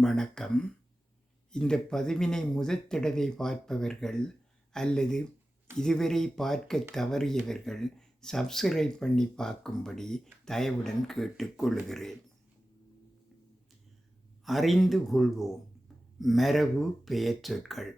வணக்கம். இந்த பதிவினை முதற் தடவை பார்ப்பவர்கள் அல்லது இதுவரை பார்க்க தவறியவர்கள் சப்ஸ்கிரைப் பண்ணி பார்க்கும்படி தயவுடன் கேட்டுக்கொள்கிறேன். அறிந்து கொள்வோம். மரபு பெயர்ச்சொற்கள்.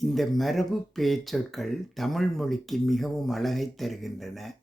இந்த மரபு பெயர்ச்சொற்கள் தமிழ் மொழிக்கு மிகவும் அழகை தருகின்றன.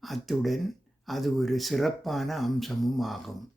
அத்துடன் அது ஒரு சிறப்பான அம்சமும் ஆகும்.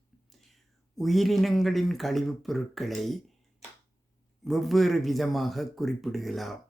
உயிரினங்களின் கழிவுப் பொருட்களை வெவ்வேறு விதமாக குறிப்பிடுகலாம்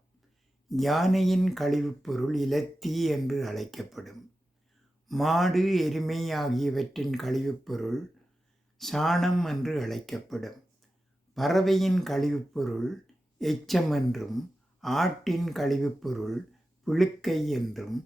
யானையின் கழிவுப் பொருள் இலத்தி என்று அழைக்கப்படும். மாடு எருமை ஆகியவற்றின் கழிவுப் பொருள் சாணம் என்று அழைக்கப்படும். பறவையின் கழிவுப் பொருள் எச்சம் என்றும் ஆட்டின் கழிவுப் பொருள் புழுக்கை என்றும்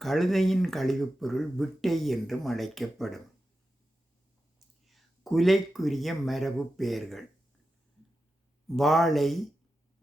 கழுதையின் கழிவுப் பொருள் விட்டை என்றும் அழைக்கப்படும். குலைக்குரிய மரபு பெயர்கள். வாழை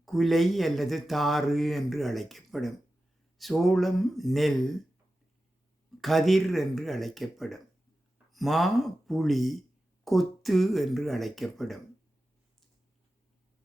குலை அல்லது தாறு என்று அழைக்கப்படும். சோளம் நெல் கதிர் என்று அழைக்கப்படும். மா புளி கொத்து என்று அழைக்கப்படும்.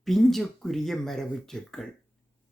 பிஞ்சுக்குரிய மரபு சொற்கள்.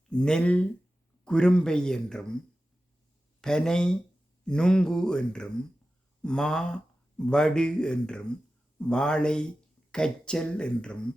நெல் குறும்பை என்றும் பனை நுங்கு என்றும் மா வடு என்றும் வாழை கச்சல் என்றும்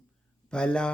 பலா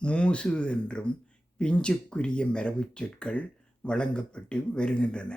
மூசு என்றும் பிஞ்சுக்குரிய மரபுச் சொற்கள் வழங்கப்பட்டு வருகின்றன.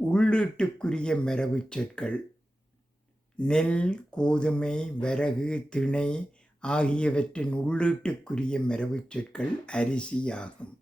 உள்ளீட்டுக்குரிய மரபுச் சொற்கள் நெல் கோதுமை வரகு திணை ஆகியவற்றின் உள்ளீட்டுக்குரிய மரபுச் சொற்கள் அரிசி ஆகும்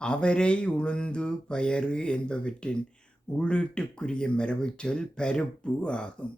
அவரை உளுந்து பயறு என்பவற்றின் உள்ளீட்டுக்குரிய மரபுச் சொல் பருப்பு ஆகும்.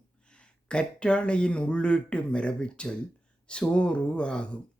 கற்றாழையின் உள்ளீட்டு மரபுச்சொல் சோறு ஆகும்.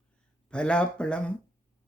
பலாப்பழம்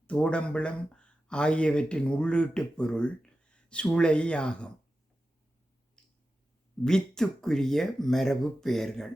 தோடம்பழம் ஆகியவற்றின் உள்ளீட்டு பொருள் சுளை ஆகும். வித்துக்குரிய மரபு பெயர்கள்.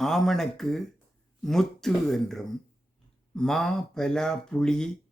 ஆமணக்கு முத்து என்றும் மா பலா புளி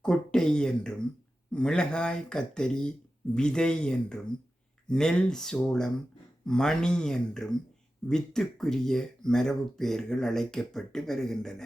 கொட்டை என்றும் மிளகாய் கத்தரி விதை என்றும் நெல் சோளம் மணி என்றும் வித்துக்குரிய மரபு பெயர்கள் அழைக்கப்பட்டு வருகின்றன.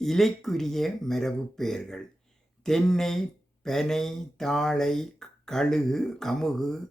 இலைக்குரிய மரபு பெயர்கள் தென்னை பனை தாளை கழுகு கமுகு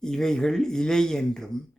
இவைகள் இலை என்றும்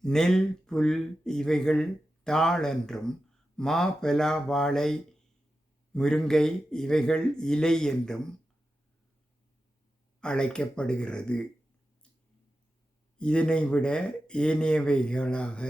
நெல் புல் இவைகள் தாள் என்றும் மா பலா வாழை முருங்கை இவைகள் இலை என்றும் அழைக்கப்படுகிறது. இதனை விட ஏனையவைகளாக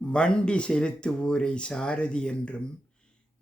வண்டி செலுத்துவோரை சாரதி என்றும்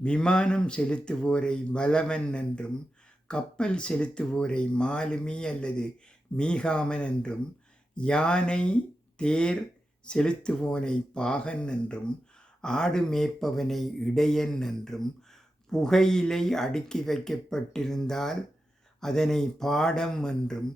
விமானம் செலுத்துவோரை பலவன் என்றும் கப்பல் செலுத்துவோரை மாலுமி அல்லது மீகாமன் என்றும் யானை தேர் செலுத்துவோனை பாகன் என்றும் ஆடு மேய்ப்பவனை இடையன் என்றும் புகையிலை அடுக்கி வைக்கப்பட்டிருந்தால் அதனை பாடம் என்றும்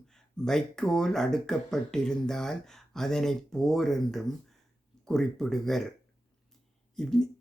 வைக்கோல் அடுக்கப்பட்டிருந்தால் அதனை போர் என்றும் குறிப்பிடுவர்.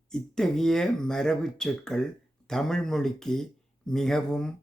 இத்தகைய மரபு சொற்கள் தமிழ் மொழிக்கு மிகவும்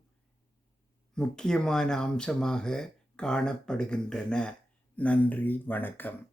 முக்கியமான அம்சமாக காணப்படுகின்றன. நன்றி வணக்கம்.